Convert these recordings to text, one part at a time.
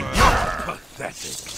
You're pathetic.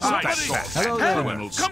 Hello there.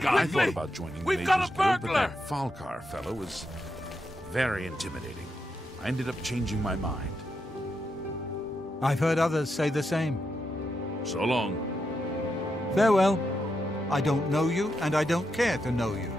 I thought about joining We've got a burglar. Guild, but that Falcar fellow was very intimidating. I ended up changing my mind. I've heard others say the same. So long. Farewell. I don't know you, and I don't care to know you.